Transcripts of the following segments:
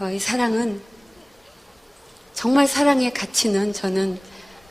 어, 이 사랑은 정말 사랑의 가치는 저는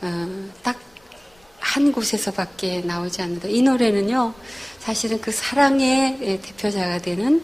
어, 딱한 곳에서밖에 나오지 않는다. 이 노래는요, 사실은 그 사랑의 예, 대표자가 되는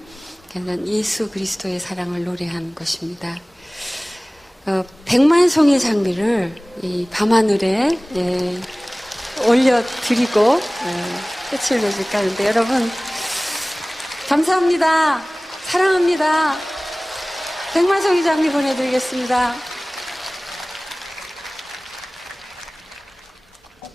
예수 그리스도의 사랑을 노래한 것입니다. 어, 백만송의 장미를 이 밤하늘에 예, 올려드리고 예, 끝을 맺을까 하는데 여러분 감사합니다. 사랑합니다. 백만송이 장미 보내드리겠습니다.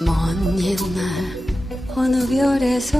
먼 옛날 어느 별에서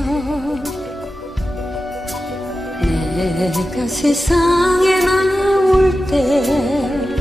내가 세상에 나올 때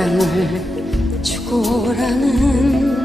사랑을 주고라는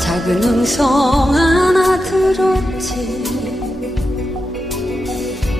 작은 음성 하나 들었지.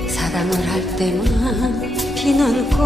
사랑을 할 때만 피는 꽃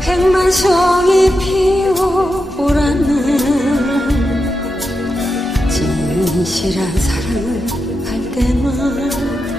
백만 송이 피어오라는 진실한 사랑을 할 때만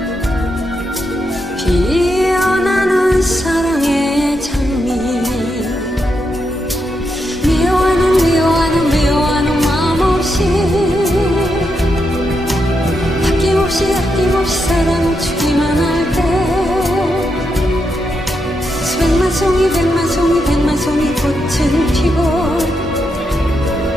꽃은 피고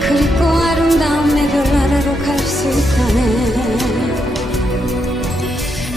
그리고 아름다운 내 별나라로 갈 수 있다네.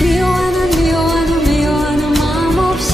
미워하는 미워하는 미워하는 마음 없이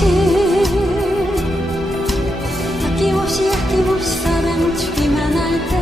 아낌없이 아낌없이 사랑을 주기만 할 때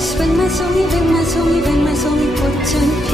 수백만 송이 백만 송이 백만 송이 꽃은 피고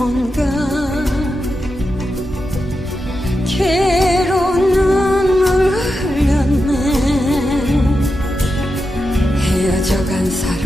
뭔가 괴로운 눈물 흘렸네. 헤어져간 사람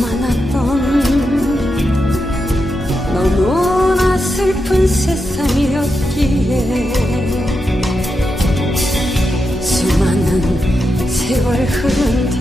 많았던 너무나 슬픈 세상이었기에 수많은 세월 흐른 뒤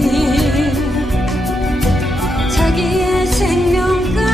자기의 생명까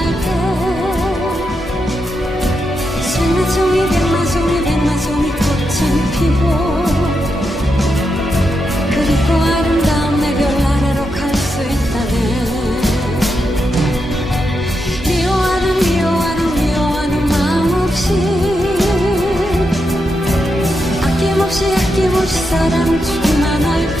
아낌없이 사랑 주기만 할때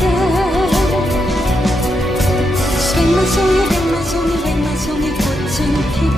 수백만 송이 백만 송이 백만 송이 꽃은 피고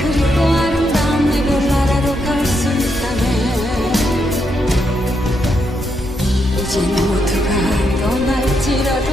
그리고 아름다운 내 별나라로 갈 수 있다네 이젠 모두가 떠날지라도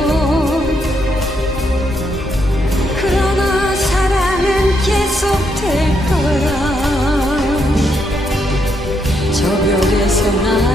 그러나 사랑은 계속될 거야 별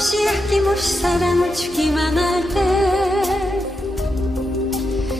없이 아낌없이 사랑을 주기만 할 때.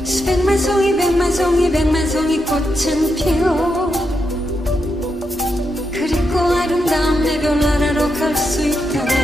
수백만 송이 백만 송이 백만 송이 꽃은 피어. 그리고 아름다운 내 별나라로 갈 수 있다